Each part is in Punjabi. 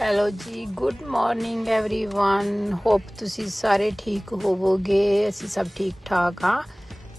ਹੈਲੋ ਜੀ ਗੁੱਡ ਮਾਰਨਿੰਗ एवरीवन ਹੋਪ ਤੁਸੀਂ ਸਾਰੇ ਠੀਕ ਹੋਵੋਗੇ ਅਸੀਂ ਸਭ ਠੀਕ ਠਾਕ ਆ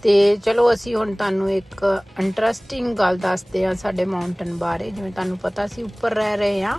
ਤੇ ਚਲੋ ਅਸੀਂ ਹੁਣ ਤੁਹਾਨੂੰ ਇੱਕ ਇੰਟਰਸਟਿੰਗ ਗੱਲ ਦੱਸਦੇ ਆ ਸਾਡੇ ਮਾਊਂਟਨ ਬਾਰੇ ਜਿਵੇਂ ਤੁਹਾਨੂੰ ਪਤਾ ਸੀ ਉੱਪਰ ਰਹਿ ਰਹੇ ਆ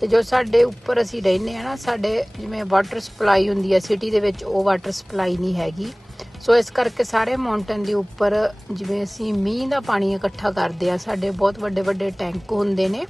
ਤੇ ਜੋ ਸਾਡੇ ਉੱਪਰ ਅਸੀਂ ਰਹਿੰਦੇ ਆ ਨਾ ਸਾਡੇ ਜਿਵੇਂ ਵਾਟਰ ਸਪਲਾਈ ਹੁੰਦੀ ਹੈ ਸਿਟੀ ਦੇ ਵਿੱਚ ਉਹ ਵਾਟਰ ਸਪਲਾਈ ਨਹੀਂ ਹੈਗੀ ਸੋ ਇਸ ਕਰਕੇ ਸਾਰੇ ਮਾਊਂਟਨ ਦੇ ਉੱਪਰ ਜਿਵੇਂ ਅਸੀਂ ਮੀਂਹ ਦਾ ਪਾਣੀ ਇਕੱਠਾ ਕਰਦੇ ਆ ਸਾਡੇ ਬਹੁਤ ਵੱਡੇ ਵੱਡੇ ਟੈਂਕ ਹੁੰਦੇ ਨੇ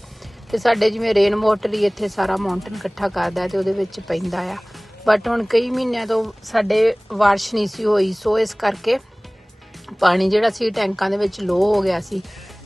ਤੇ ਸਾਡੇ ਜਿਵੇਂ ਰੇਨ ਵਾਟਰ ਹੀ ਇੱਥੇ ਸਾਰਾ ਮਾਊਂਟਨ ਇਕੱਠਾ ਕਰਦਾ ਹੈ ਤੇ ਉਹਦੇ ਵਿੱਚ ਪੈਂਦਾ ਆ। ਬਟ ਹੁਣ ਕਈ ਮਹੀਨਿਆਂ ਤੋਂ ਸਾਡੇ ਬਾਰਿਸ਼ ਨਹੀਂ ਸੀ ਹੋਈ ਸੋ ਇਸ ਕਰਕੇ ਪਾਣੀ ਜਿਹੜਾ ਸੀ ਟੈਂਕਾਂ ਦੇ ਵਿੱਚ ਲੋ ਹੋ ਗਿਆ ਸੀ।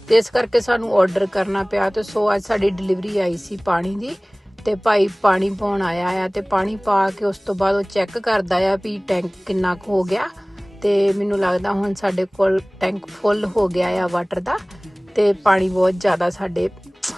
ਤੇ ਇਸ ਕਰਕੇ ਸਾਨੂੰ ਆਰਡਰ ਕਰਨਾ ਪਿਆ ਤੇ ਸੋ ਅੱਜ ਸਾਡੀ ਡਿਲੀਵਰੀ ਆਈ ਸੀ ਪਾਣੀ ਦੀ ਤੇ ਭਾਈ ਪਾਣੀ ਪਾਉਣ ਆਇਆ ਆ ਤੇ ਪਾਣੀ ਪਾ ਕੇ ਉਸ ਤੋਂ ਬਾਅਦ ਉਹ ਚੈੱਕ ਕਰਦਾ ਆ ਵੀ ਟੈਂਕ ਕਿੰਨਾ ਕੁ ਹੋ ਗਿਆ। ਤੇ ਮੈਨੂੰ ਲੱਗਦਾ ਹੁਣ ਸਾਡੇ ਕੋਲ ਟੈਂਕ ਫੁੱਲ ਹੋ ਗਿਆ ਆ ਵਾਟਰ ਦਾ ਤੇ ਪਾਣੀ ਬਹੁਤ ਜ਼ਿਆਦਾ ਸਾਡੇ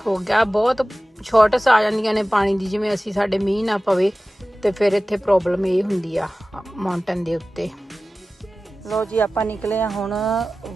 ਹੋ ਗਿਆ। ਬਹੁਤ ਸ਼ਾਰਟਸ ਆ ਜਾਂਦੀਆਂ ਨੇ ਪਾਣੀ ਦੀ, ਜਿਵੇਂ ਅਸੀਂ ਸਾਡੇ ਮੀਂਹ ਨਾ ਪਵੇ ਤੇ ਫਿਰ ਇੱਥੇ ਪ੍ਰੋਬਲਮ ਇਹ ਹੁੰਦੀ ਆ ਮਾਊਂਟਨ ਦੇ ਉੱਤੇ। ਲੋ ਜੀ, ਆਪਾਂ ਨਿਕਲੇ ਆ ਹੁਣ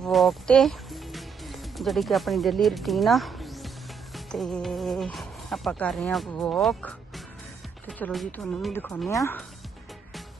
ਵਾਕ ਤੇ, ਜਿਹੜੀ ਕਿ ਆਪਣੀ ਡੇਲੀ ਰੁਟੀਨ ਆ। ਤੇ ਆਪਾਂ ਕਰ ਰਹੇ ਆ ਵਾਕ ਤੇ ਚਲੋ ਜੀ, ਤੁਹਾਨੂੰ ਵੀ ਦਿਖਾਉਂਦੇ ਆ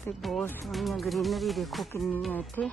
ਤੇ ਬਹੁਤ ਸੋਹਣੀਆਂ ਗ੍ਰੀਨਰੀ ਦੇਖੋ ਕਿੰਨੀ ਆ ਇੱਥੇ।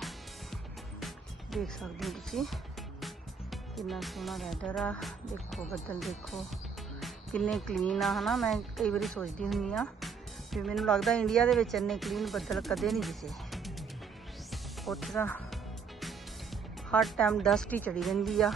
ਦੇਖ ਸਕਦੇ ਹੋ ਤੁਸੀਂ। ਕਿੰਨਾ ਸੋਹਣਾ ਵੈਦਰ ਆ। ਦੇਖੋ, ਬੱਦਲ ਦੇਖੋ। ਕਿੰਨੇ ਕਲੀਨ ਆ, ਹਨਾ? ਮੈਂ ਕਈ ਵਾਰੀ ਸੋਚਦੀ ਹੁੰਦੀ ਆ ਵੀ ਮੈਨੂੰ ਲੱਗਦਾ ਇੰਡੀਆ ਦੇ ਵਿੱਚ ਇੰਨੇ ਕਲੀਨ ਬੱਦਲ ਕਦੇ ਨਹੀਂ ਦਿਸੇ। ਉੱਥੇ ਹਰ ਟਾਈਮ ਡਸਟ ਹੀ ਚੜੀ ਰਹਿੰਦੀ ਆ।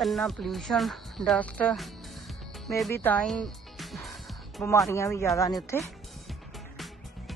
ਇੰਨਾ ਪੋਲਿਊਸ਼ਨ ਡਸਟ ਮੇਬੀ ਤਾਂ ਹੀ ਬਿਮਾਰੀਆਂ ਵੀ ਜ਼ਿਆਦਾ ਨੇ ਉੱਥੇ।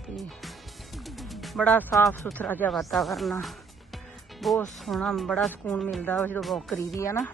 ਤੇ ਬੜਾ ਸਾਫ਼ ਸੁਥਰਾ ਜਿਹਾ ਵਾਤਾਵਰਨ ਆ। ਬਹੁਤ ਸੋਹਣਾ ਬੜਾ ਸਕੂਨ ਮਿਲਦਾ ਜਦੋਂ ਵਾਕ ਕਰੀਦੀ ਆ ਨਾ।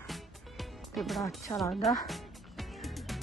ਤੇ ਬੜਾ ਅੱਛਾ ਲੱਗਦਾ।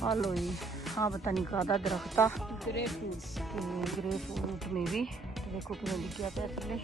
ਆ ਲੋ ਜੀ ਆ ਪਤਾ ਨਹੀਂ ਕਾਹਦਾ ਦਰਖਤ ਆ। ਗ੍ਰੇ ਫਰੂਟ ਗ੍ਰੇ ਫਰੂਟ ਮੇ ਵੀ। ਤੇ ਦੇਖੋ ਕਿਵੇਂ ਦਿਖਿਆ ਪਿਆ ਥੱਲੇ।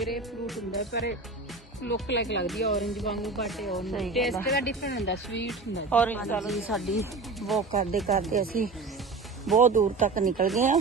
ਗ੍ਰੇ ਫਰੂਟ ਹੁੰਦਾ ਪਰ ਲੁੱਕ ਲਾਈਕ ਲੱਗਦੀ ਆ orange ਵਾਂਗੂ ਬਟ ਗੱਲ ਟੇਸਟ। ਦਾ ਡਿਫਰੈਂਟ ਹੁੰਦਾ ਸਵੀਟ ਹੁੰਦਾ। ਔਰ ਚਲੋ ਜੀ ਸਾਡੀ ਵਾਕ ਕਰਦੇ ਕਰਦੇ ਅਸੀਂ ਬਹੁਤ ਦੂਰ ਤੱਕ ਨਿਕਲ ਗਏ ਆ।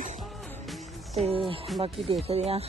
ਤੇ ਬਾਕੀ ਦੇਖਦੇ ਆ।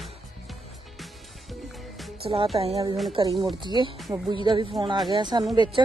ਚਲਾ ਤਾਂ ਆਏ ਆ ਵੀ ਹੁਣ ਘਰੀ ਮੁੜ ਜੀਏ ਬੱਬੂ ਜੀ ਦਾ ਵੀ ਫੋਨ ਆ ਗਿਆ ਸਾਨੂੰ ਵਿੱਚ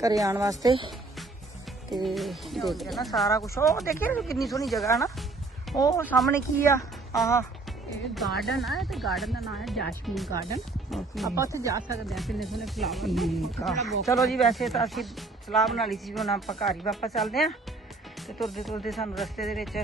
ਘਰੇ ਆਉਣ ਵਾਸਤੇ। ਤੇ ਦੇਖਦੇ ਨਾ ਸਾਰਾ ਕੁਝ ਉਹ ਦੇਖਿਆ ਨਾ ਕਿੰਨੀ ਸੋਹਣੀ ਜਗ੍ਹਾ ਹੈ ਨਾ। ਉਹ ਸਾਹਮਣੇ ਕੀ ਆ? ਆਹ। ਇਹ ਗਾਰਡਨ ਆ ਤੇ ਗਾਰਡਨ ਦਾ ਨਾਮ ਹੈ ਜਾਸ਼ਮੀਨ ਗਾਰਡਨ ਆਪਾਂ ਉੱਥੇ ਜਾ ਸਕਦੇ ਆ ਕਿੰਨੇ ਸੋਹਣੇ ਫਲਾਵਰ ਚਲੋ ਜੀ ਵੈਸੇ ਤਾਂ ਅਸੀਂ ਸਲਾਹ ਬਣਾ ਲਈ ਸੀ ਵੀ ਹੁਣ ਆਪਾਂ ਘਰ ਹੀ ਵਾਪਸ ਚੱਲਦੇ ਆ ਤੇ ਤੁਰਦੇ ਤੁਰਦੇ ਸਾਨੂੰ ਰਸਤੇ ਦੇ ਵਿੱਚ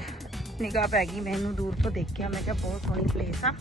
ਨਿਗਾਹ ਪੈ ਗਈ ਮੈਨੂੰ ਦੂਰ ਤੋਂ ਦੇਖਿਆ। ਮੈਂ ਕਿਹਾ ਬਹੁਤ ਸੋਹਣੀ ਪਲੇਸ ਆ।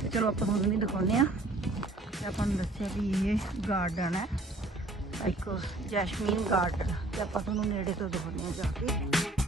ਤੇ ਚਲੋ ਆਪਾਂ ਤੁਹਾਨੂੰ ਵੀ ਦਿਖਾਉਂਦੇ ਆ ਤੇ ਆਪਾਂ ਨੂੰ ਦੱਸਿਆ ਵੀ ਇਹ ਗਾਰਡਨ ਹੈ। ਇੱਕ ਜੈਸਮੀਨ ਗਾਰਡਨ ਤੇ ਆਪਾਂ ਤੁਹਾਨੂੰ ਨੇੜੇ ਤੋਂ ਦਿਖਾਉਂਦੇ ਆ ਜਾ ਕੇ।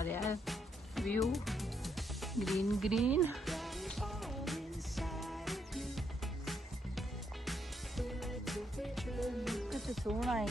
ਆ ਰਿਹਾ ਹੈ। ਵਿਊ ਗ੍ਰੀਨ ਗ੍ਰੀਨ ਸੋਹਣਾ ਹੈ।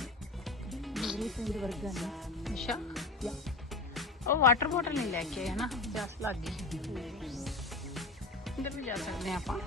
ਮੇਰੇ ਪਿੰਡ ਵਰਗਾ ਨਹੀਂ। ਅੱਛਾ। ਉਹ ਵਾਟਰ ਬੋਟਲ ਨਹੀਂ ਲੈ ਕੇ ਆਏ ਨਾ ਪਿਆਸ ਲੱਗ ਗਈ। ਵੀ ਜਾ ਸਕਦੇ ਆਪਾਂ।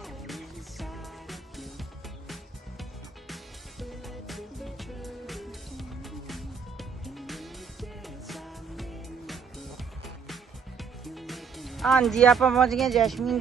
ਹਾਂਜੀ ਆਪਾਂ ਪਹੁੰਚ ਗਏ ਜੈਸਮੀਨ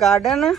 ਗਾਰਡਨ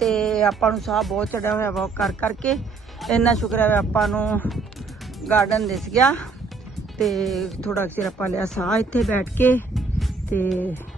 ਤੇ ਆਪਾਂ ਨੂੰ ਸਾਹ ਬਹੁਤ ਚੜਿਆ ਹੋਇਆ ਵਾਕ ਕਰ ਕਰਕੇ। ਇੰਨਾ ਸ਼ੁਕਰ ਹੈ ਆਪਾਂ ਨੂੰ ਗਾਰਡਨ ਦਿਸ ਗਿਆ ਤੇ ਥੋੜਾ ਚਿਰ ਆਪਾਂ ਲਿਆ ਸਾਹ ਇੱਥੇ ਬੈਠ ਕੇ ਤੇ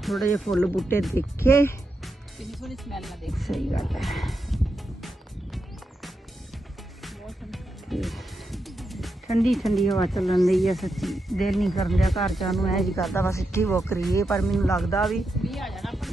ਥੋੜੇ ਜਿਹੇ ਫੁੱਲ ਬੂਟੇ ਦੇਖੇ। ਕਿੰਨੀ ਸੋਹਣੀ ਸਮੈਲ ਆ ਦੇਖ। ਸਹੀ ਗੱਲ ਹੈ। ਬਹੁਤ ਠੰਡੀ ਠੰਡੀ ਹਵਾ ਚੱਲਣ ਲਈ ਆ ਸੱਚੀ। ਦਿਲ ਨਹੀਂ ਕਰਨ ਰਿਹਾ ਘਰ ਜਾਣ ਨੂੰ ਐ ਜੀ ਕਰਦਾ ਬਸ ਇੱਥੇ ਹੀ ਕਰੀਏ, ਪਰ ਮੈਨੂੰ ਲੱਗਦਾ ਵੀ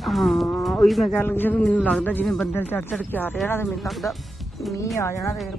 ਹਾਂ, ਉਹੀ ਮੈਂ ਗੱਲ ਲੱਗੀ ਮੈਨੂੰ ਲੱਗਦਾ ਜਿਵੇਂ ਬੱਦਲ ਚੜ ਚੜ ਕੇ ਆ ਰਿਹਾ ਨਾ, ਤੇ ਮੈਨੂੰ ਲੱਗਦਾ ਮੀਂਹ ਆ ਜਾਣਾ ਤੇ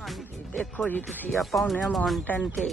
ਹਾਂਜੀ, ਦੇਖੋ ਜੀ ਤੁਸੀਂ, ਆਪਾਂ ਹੁੰਨੇ ਆ ਮਾਊਂਟਨ ਤੇ।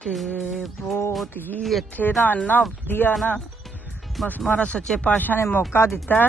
ਤੇ ਬਹੁਤ ਹੀ ਇੱਥੇ ਦਾ ਇੰਨਾ ਵਧੀਆ ਨਾ, ਬਸ ਮਾਰਾ ਸੱਚੇ ਪਾਤਸ਼ਾਹ ਨੇ ਮੌਕਾ ਦਿੱਤਾ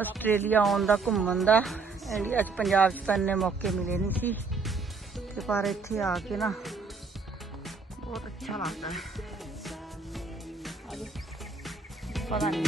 ਆਸਟ੍ਰੇਲੀਆ ਆਉਣ ਦਾ, ਘੁੰਮਣ ਦਾ। ਇੰਡੀਆ ਚ ਪੰਜਾਬ ਚ ਤਾਂ ਇੰਨੇ ਮੌਕੇ ਮਿਲੇ ਨਹੀਂ ਸੀ। ਤੇ ਪਰ ਇੱਥੇ ਆ ਕੇ ਨਾ ਬਹੁਤ ਅੱਛਾ ਲੱਗਦਾ ਹੈ। ਪਤਾ ਨਹੀਂ।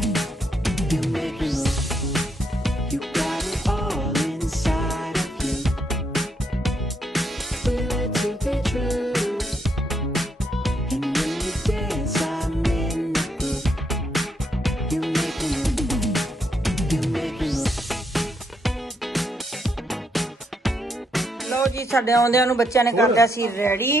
ਸਾਡੇ ਆਉਂਦਿਆਂ ਨੂੰ ਬੱਚਿਆਂ ਨੇ ਕਰ ਲਿਆ ਸੀ ਰੈਡੀ।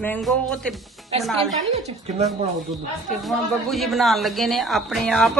ਮੈਂਗੋ ਤੇ ਬਣਾ ਲਿਆ ਕਿੰਨਾ ਕੁ ਬਣਾਓ ਦੁੱਧ? ਤੇ ਹੁਣ ਬੱਬੂ ਜੀ ਬਣਾਉਣ ਲੱਗੇ ਨੇ ਆਪਣੇ ਆਪ।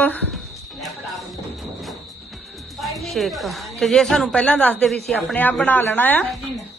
ਸ਼ੇਕ। ਤੇ ਜੇ ਸਾਨੂੰ ਪਹਿਲਾਂ ਦੱਸਦੇ ਵੀ ਸੀ ਆਪਣੇ ਆਪ ਬਣਾ ਲੈਣਾ ਆ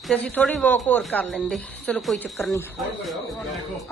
ਤੇ ਅਸੀਂ ਥੋੜੀ ਵਾਕ ਹੋਰ ਕਰ ਲੈਂਦੇ। ਚਲੋ ਕੋਈ ਚੱਕਰ ਨਹੀਂ।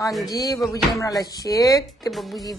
ਹਾਂਜੀ ਬੱਬੂ ਜੀ ਨੇ ਬਣਾ ਲਿਆ ਸ਼ੇਕ ਤੇ ਬੱਬੂ ਜੀ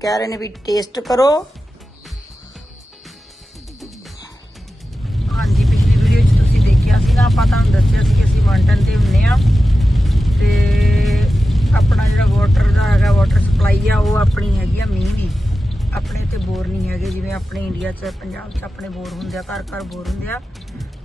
ਕਹਿ ਰਹੇ ਨੇ ਵੀ ਟੇਸਟ ਕਰੋ। ਆਪਾਂ ਤੁਹਾਨੂੰ ਦੱਸਿਆ ਸੀ ਕਿ ਅਸੀਂ ਮਾਉਂਟਨ ਤੇ ਹੁੰਨੇ ਆ। ਤੇ ਆਪਣਾ ਜਿਹੜਾ ਵਾਟਰ ਦਾ ਹੈਗਾ ਵਾਟਰ ਸਪਲਾਈ ਆ, ਉਹ ਆਪਣੀ ਹੈਗੀ ਆ ਮੀਂਹ ਦੀ। ਆਪਣੇ ਇੱਥੇ ਬੋਰ ਨਹੀਂ ਹੈਗੇ, ਜਿਵੇਂ ਆਪਣੇ ਇੰਡੀਆ 'ਚ, ਪੰਜਾਬ 'ਚ ਆਪਣੇ ਬੋਰ ਹੁੰਦੇ ਆ, ਘਰ ਘਰ ਬੋਰ ਹੁੰਦੇ ਆ।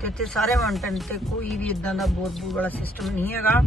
ਤੇ ਇੱਥੇ ਸਾਰੇ ਮਾਉਂਟਨ ਤੇ ਕੋਈ ਵੀ ਇਦਾਂ ਦਾ ਬੋਰ ਬੂਰ ਵਾਲਾ ਸਿਸਟਮ ਨਹੀਂ ਹੈਗਾ।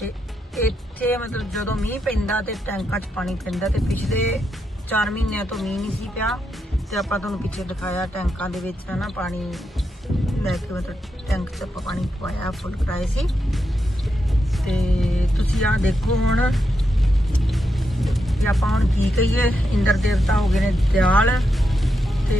ਤੇ ਇੱਥੇ ਮਤਲਬ ਜਦੋਂ ਮੀਂਹ ਪੈਂਦਾ ਤੇ ਟੈਂਕਾਂ 'ਚ ਪਾਣੀ ਪੈਂਦਾ ਤੇ ਪਿਛਲੇ 4 ਮਹੀਨਿਆਂ ਤੋਂ ਮੀਂਹ ਨਹੀਂ ਸੀ ਪਿਆ। ਤੇ ਆਪਾਂ ਤੁਹਾਨੂੰ ਪਿੱਛੇ ਦਿਖਾਇਆ ਟੈਂਕਾਂ ਦੇ ਵਿੱਚ ਹੈ ਨਾ ਪਾਣੀ ਲੈ ਕੇ ਮਤਲਬ ਟੈਂਕ 'ਚ ਆਪਾਂ ਪਾਣੀ ਪਵਾਇਆ, ਫੁੱਲ ਕਰਾਏ ਸੀ। ਤੇ ਤੁਸੀਂ ਆਹ ਦੇਖੋ ਹੁਣ ਕਿ ਆਪਾਂ ਹੁਣ ਕੀ ਕਹੀਏ, ਇੰਦਰ ਦੇਵਤਾ ਹੋ ਗਏ ਨੇ ਦਿਆਲ। ਤੇ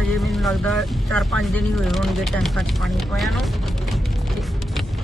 ਹਜੇ ਮੈਨੂੰ ਲੱਗਦਾ 4-5 ਦਿਨ ਹੀ ਹੋਏ ਹੋਣਗੇ ਟੈਂਕਾਂ 'ਚ ਪਾਣੀ ਪਾਇਆ ਨੂੰ।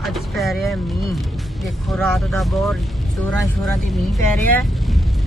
ਅੱਜ ਪੈ ਰਿਹਾ ਮੀਂਹ। ਦੇਖੋ, ਰਾਤ ਦਾ ਬਹੁਤ ਜ਼ੋਰਾਂ ਸ਼ੋਰਾਂ ਤੇ ਮੀਂਹ ਪੈ ਰਿਹਾ ਹੈ।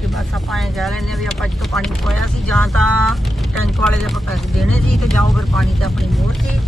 ਬਸ ਆਪਾਂ ਐਂ ਕਹਿ ਲੈਂਦੇ ਹਾਂ ਵੀ ਆਪਾਂ ਜਦੋਂ ਪਾਣੀ ਪਾਇਆ ਸੀ, ਜਾਂ ਤਾਂ ਟੈਂਕ ਵਾਲੇ ਦੇ ਆਪਾਂ ਪੈਸੇ ਦੇਣੇ ਸੀ ਤੇ ਜਾਓ ਫਿਰ ਪਾਣੀ ਤੇ ਆਪਣੀ ਮੋਹਰ ਸੀ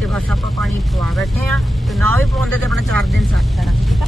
ਤੇ ਬਸ ਆਪਾਂ ਪਾਣੀ ਪਵਾ ਬੈਠੇ ਆ ਤੇ ਨਾ ਵੀ ਪਾਉਂਦੇ ਤੇ ਆਪਣਾ 4 ਦਿਨ ਸੱਤ ਜਾਣਾ ਠੀਕ ਆ?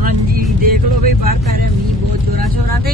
ਹਾਂਜੀ, ਦੇਖ ਲਓ ਬਈ ਬਾਹਰ ਪੈ ਰਿਹਾ ਮੀਂਹ ਬਹੁਤ ਜ਼ੋਰਾਂ ਸ਼ੋਰਾਂ ਤੇ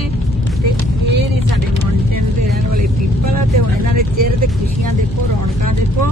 ਤੇ ਇਹ ਨੇ ਸਾਡੇ ਮਾਉਂਟੇਨ ਦੇ ਰਹਿਣ ਵਾਲੇ ਪੀਪਲ ਤੇ ਹੁਣ ਇਹਨਾਂ ਦੇ ਚਿਹਰੇ ਤੇ ਖੁਸ਼ੀਆਂ ਦੇਖੋ, ਰੌਣਕਾਂ ਦੇਖੋ,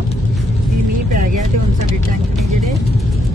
ਵੀ ਮੀਂਹ ਪੈ ਗਿਆ ਤੇ ਹੁਣ ਸਾਡੇ ਟੈਂਕ ਨੇ ਜਿਹੜੇ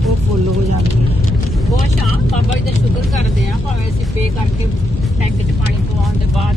ਉਹ ਫੁੱਲ ਹੋ ਜਾਣਗੇ। ਬਹੁਤ ਸ਼ਾਮ, ਬਾਬਾ ਜੀ ਦਾ ਸ਼ੁਕਰ ਕਰਦੇ ਆ ਭਾਵੇਂ ਅਸੀਂ ਪੇ ਕਰਕੇ ਟੈਂਕ 'ਚ ਪਾਣੀ ਪਵਾਉਣ ਦੇ ਬਾਅਦ